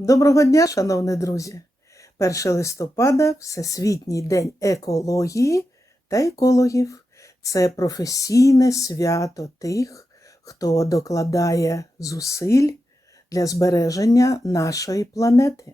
Доброго дня, шановні друзі! 1 листопада Всесвітній день екології та екологів. Це професійне свято тих, хто докладає зусиль для збереження нашої планети.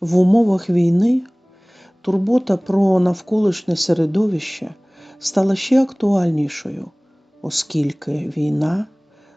В умовах війни турбота про навколишнє середовище стала ще актуальнішою, оскільки війна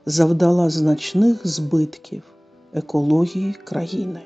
завдала значних збитків екології країни.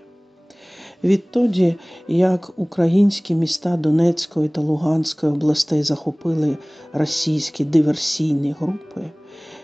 Відтоді, як українські міста Донецької та Луганської областей захопили російські диверсійні групи,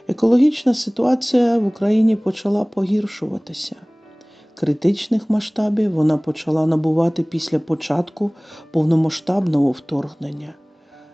екологічна ситуація в Україні почала погіршуватися. Критичних масштабів вона почала набувати після початку повномасштабного вторгнення,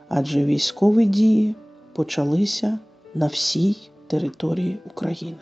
адже військові дії почалися на всій території України.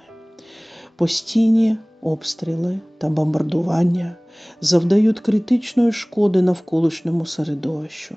Постійні обстріли та бомбардування завдають критичної шкоди навколишньому середовищу,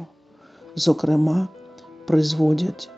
зокрема, призводять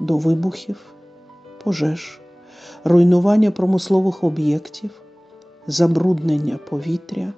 до вибухів, пожеж, руйнування промислових об'єктів, забруднення повітря,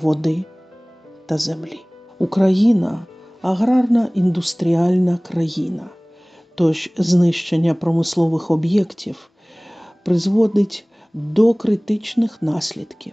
води та землі. Україна аграрна індустріальна країна, тож знищення промислових об'єктів призводить до критичних наслідків.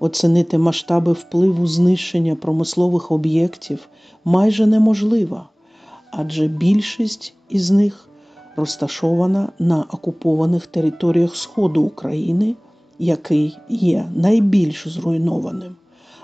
Оцінити масштаби впливу знищення промислових об'єктів майже неможливо, адже більшість із них розташована на окупованих територіях Сходу України, який є найбільш зруйнованим,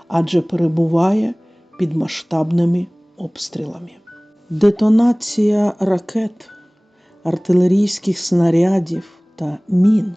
адже перебуває під масштабними обстрілами. Детонація ракет, артилерійських снарядів та мін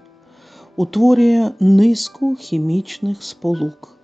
утворює низку хімічних сполук,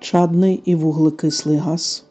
чадний і вуглекислий газ,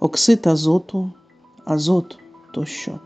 оксид азоту, азот тощо.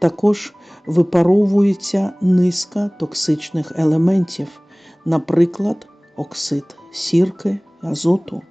Також випаровується низка токсичних елементів, наприклад, оксид сірки, азоту,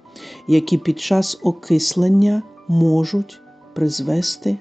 які під час окислення можуть призвести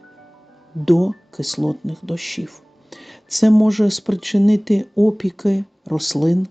до кислотних дощів. Це може спричинити опіки рослин,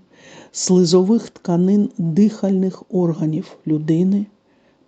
слизових тканин дихальних органів людини,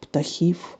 птахів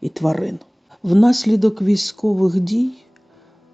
і тварин. Внаслідок військових дій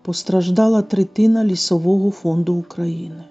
постраждала третина лісового фонду України.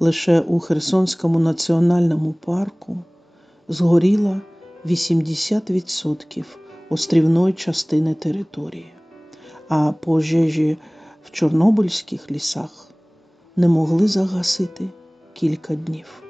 Лише у Херсонському національному парку згоріла 80% острівної частини території, а пожежі в Чорнобильських лісах не могли загасити кілька днів.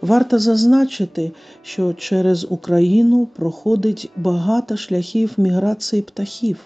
Варто зазначити, що через Україну проходить багато шляхів міграції птахів,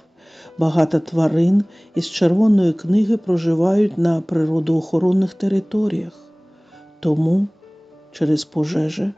багато тварин із Червоної книги проживають на природоохоронних територіях, тому через пожежі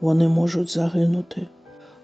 вони можуть загинути.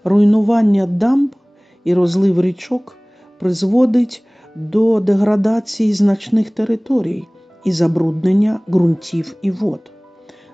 Руйнування дамб і розлив річок призводить до деградації значних територій і забруднення ґрунтів і вод.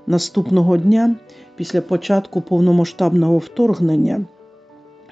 Наступного дня, після початку повномасштабного вторгнення,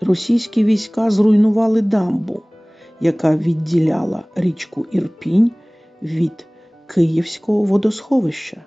російські війська зруйнували дамбу, яка відділяла річку Ірпінь від Київського водосховища.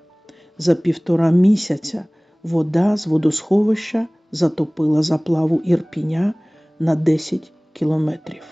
За півтора місяця вода з водосховища затопила заплаву Ірпіня на 10 кілометрів.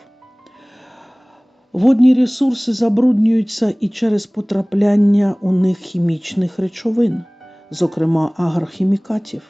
Водні ресурси забруднюються і через потрапляння у них хімічних речовин, зокрема агрохімікатів.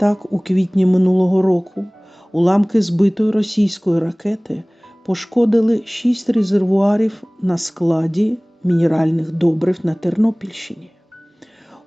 Так, у квітні минулого року уламки збитої російської ракети пошкодили шість резервуарів на складі мінеральних добрив на Тернопільщині.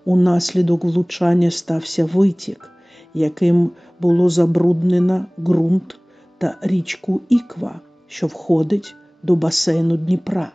Унаслідок влучання стався витік, яким було забруднено ґрунт та річку Іква, що входить до басейну Дніпра.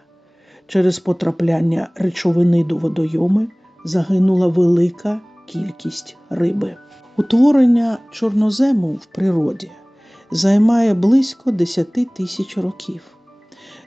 Через потрапляння речовини до водойоми загинула велика кількість риби. Утворення чорнозему в природі займає близько 10 тисяч років.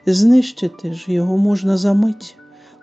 Знищити ж його можна за мить,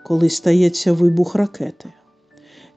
коли стається вибух ракети.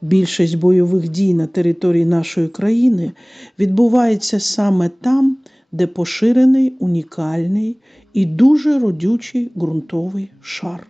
Більшість бойових дій на території нашої країни відбувається саме там, де поширений унікальний і дуже родючий ґрунтовий шар.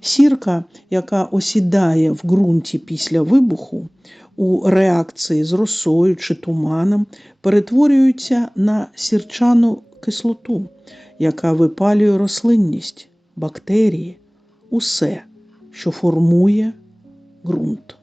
Сірка, яка осідає в ґрунті після вибуху, у реакції з росою чи туманом, перетворюється на сірчану кислоту, яка випалює рослинність, бактерії, усе, що формує ґрунт.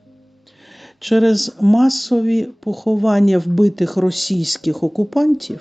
Через масові поховання вбитих російських окупантів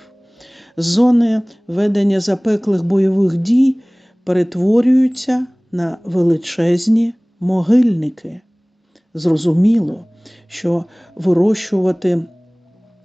зони ведення запеклих бойових дій перетворюються на величезні могильники. Зрозуміло, що вирощувати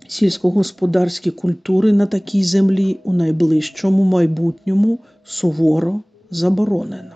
сільськогосподарські культури на такій землі у найближчому майбутньому суворо заборонено.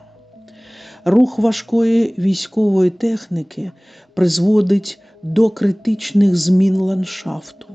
Рух важкої військової техніки призводить до критичних змін ландшафту.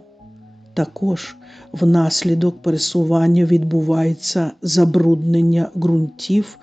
Також внаслідок пересування відбувається забруднення ґрунтів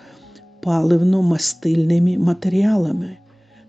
паливно-мастильними матеріалами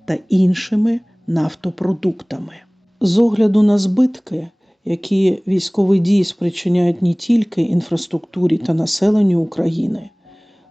та іншими нафтопродуктами. З огляду на збитки, які військові дії спричиняють не тільки інфраструктурі та населенню України,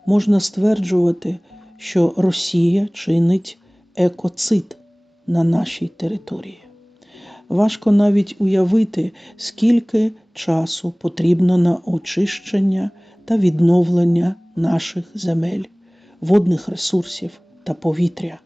можна стверджувати, що Росія чинить екоцид на нашій території. Важко навіть уявити, скільки часу потрібно на очищення та відновлення наших земель, водних ресурсів та повітря.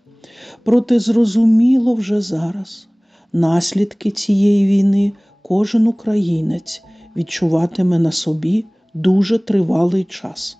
Проте зрозуміло вже зараз, наслідки цієї війни кожен українець відчуватиме на собі дуже тривалий час.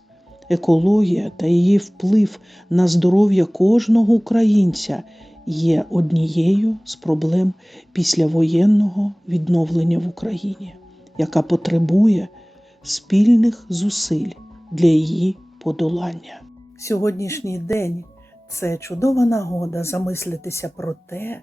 Екологія та її вплив на здоров'я кожного українця є однією з проблем післявоєнного відновлення в Україні, яка потребує спільних зусиль для її подолання. Сьогоднішній день це чудова нагода замислитися про те,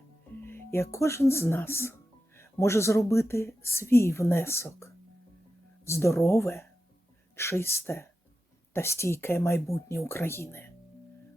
як кожен з нас може зробити свій внесок здорове, чисте та стійке майбутнє України.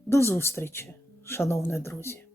До зустрічі, шановні друзі!